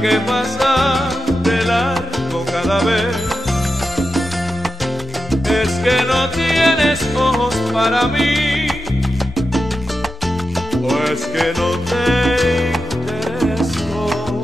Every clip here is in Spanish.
que pasa de largo cada vez. Es que no tienes ojos para mí, o es que no te intereso.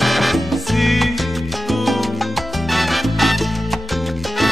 Si sí, tú,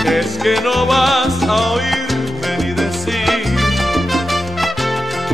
es que no vas a oírme ni decir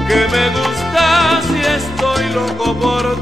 que me gusta si estoy loco por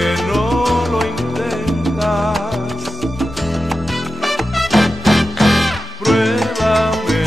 qué no lo intentas? Pruébame,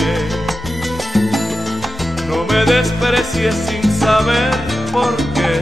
no me desprecies sin saber por qué.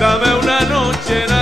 Dame una noche nada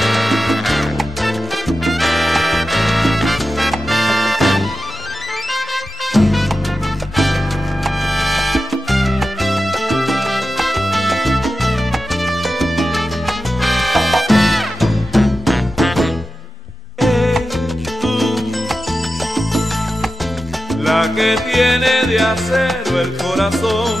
la que tiene de acero el corazón,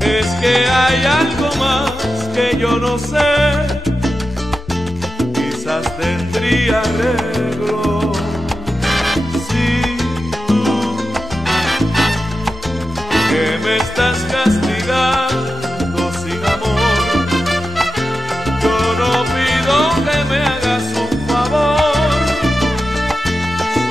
es que hay algo más que yo no sé, quizás tendría arreglo.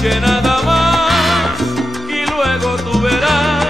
Noche nada más y luego tú verás,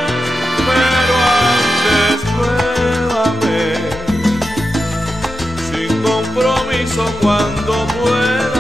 pero antes pruébame. Sin compromiso cuando pueda